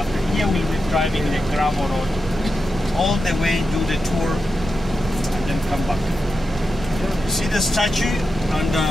after here we'll be driving the gravel road all the way, do the tour, and then come back. You see the statue on the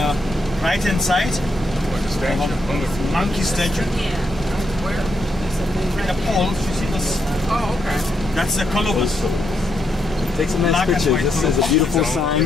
right hand side? What, the statue? Uh-huh. Monkey statue. Yeah. Where? With the poles, you see this? Oh, okay. That's the Colobus. Take some nice pictures. This is a beautiful sign,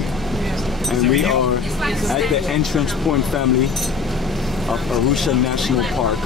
and we are at the entrance point, family, of Arusha National Park.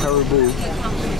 Karibu,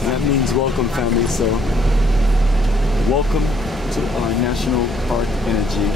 that means welcome, family. So, welcome to our national park energy.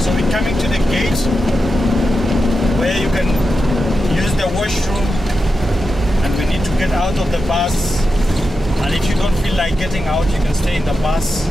So we're coming to the gate where you can use the washroom and we need to get out of the bus. And if you don't feel like getting out, you can stay in the bus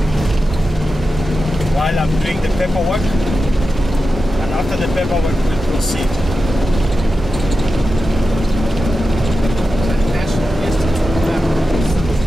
while I'm doing the paperwork. And after the paperwork, we'll proceed. National Institute of Medical Research.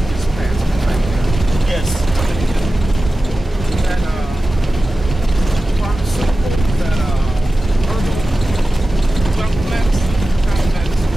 Yes. Is that uh, pharmaceutical? Is that uh, herbal? Jungle medicine? What kind of medicine?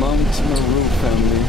Mount Meru family.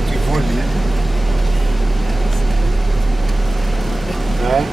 Kivuli Eh?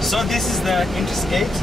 So this is the entrance gate.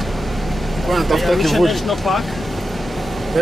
Kwa The natafuta kivuli National Park.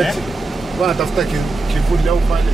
Eti, kwa natafuta ki- kivuli au pale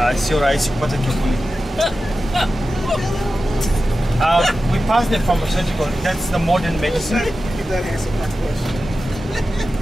Ah, sio rahisi kupata kivuli. Uh, we passed the pharmaceutical. That's the modern medicine. That my question.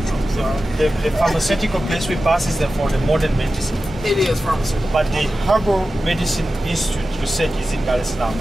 The, the pharmaceutical place we pass is the, for the modern medicine. It is pharmaceutical. But the Herbal Medicine Institute research is in Dar es Salaam.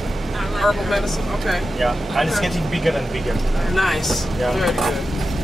Herbal medicine? Okay. Yeah, and it's getting bigger and bigger. Nice. Yeah. Very good.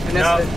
And Now, it.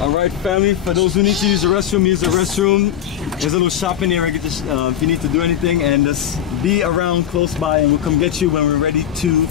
All right, family. For those who need to use the restroom, use the restroom. There's a little shop in Get this, uh, if you need to do anything, and just be around close by, and we'll come get you when we're ready to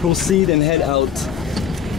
proceed and head out.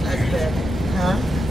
Let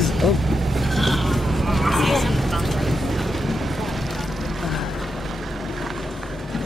ease up.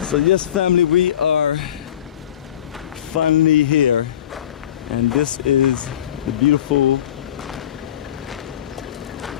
So yes, family, we are finally here, and this is the beautiful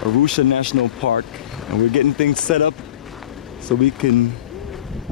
Arusha National Park, and we're getting things set up so we can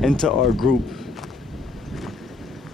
enter our group.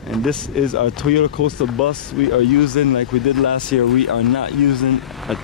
And this is our Toyota Coaster bus we are using like we did last year. We are not using a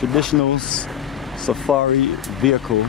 traditional safari vehicle.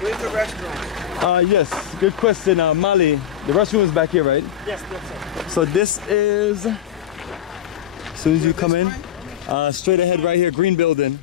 Where's the restaurant? Uh, yes, good question. Uh, Mali, the restroom is back here, right? yes, that's it. So this is, as soon as you come in, uh, straight ahead right here, green building.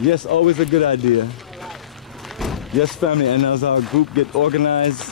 Yes, always a good idea. Yes, family, and as our group get organized,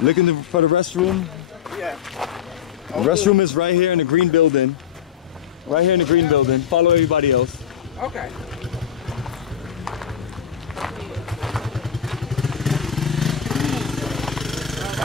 looking to- for the restroom. Yeah. The restroom is right here in the green building. Right here in the green building. Follow everybody else. Okay.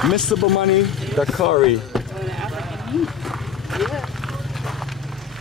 Mr. Bomani Dakari.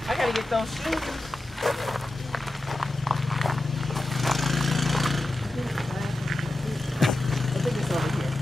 I gotta get those shoes. I think it's over here.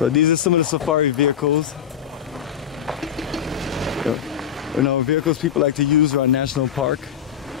So these are some of the safari vehicles. You know, vehicles people like to use around National Park.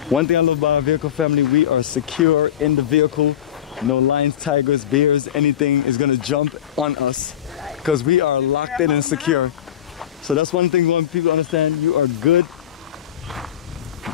One thing I love about our vehicle family, we are secure in the vehicle. No lions, tigers, bears, anything is gonna jump on us because we are locked in and secure. So that's one thing want people understand. You are good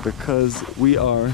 because we are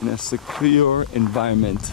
in a secure environment.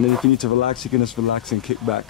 And then if you need to relax, you can just relax and kick back.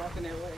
Walking way.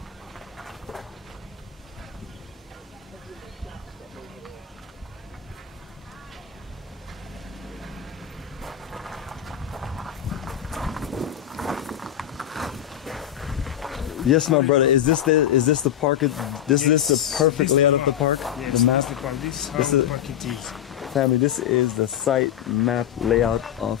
Yes, my brother. Is this the is this the park? This this Yes, the perfect this layout the of the park? Yes, the map. This, the park. this is how This the park it is. Family, this is the site map layout of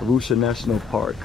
Arusha National Park.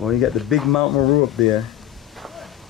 Well, you got the big Mount Meru up there.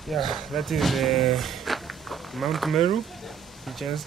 Yeah, that is uh, Mount Meru, which has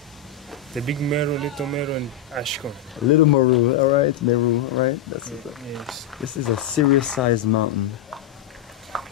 the big Meru, little Meru, and Ash Cone. Little Meru, all right, Meru, all right. That's Yes. this is a serious sized mountain.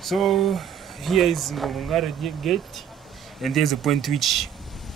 So here is Ngongongare Gate, and there's a point which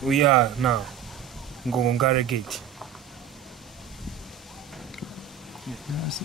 we are now, Ngongongare Gate.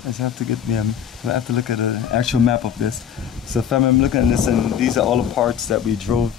I have to get the um, I have to look at an actual map of this. So, family, I'm looking at this, and these are all the parts that we drove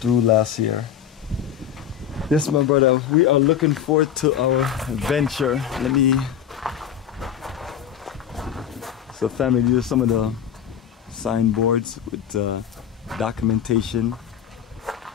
through last year. Yes, my brother, we are looking forward to our adventure. Let me. So, family, these are some of the signboards with uh, documentation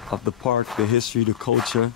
of the park, the history, the culture.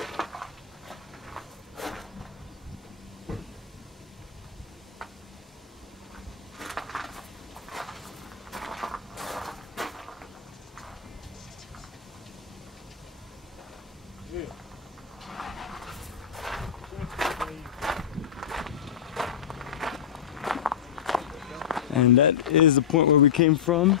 And that is the point where we came from.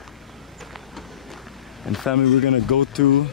And family, we're gonna go through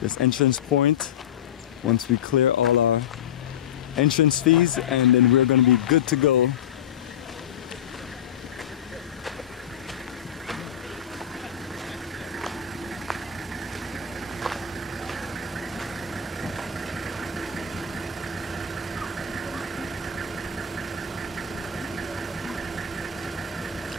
this entrance point once we clear all our entrance fees and then we're gonna be good to go.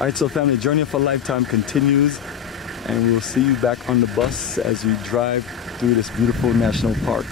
All right, so family, Journey of a Lifetime continues, and we'll see you back on the bus as we drive through this beautiful national park.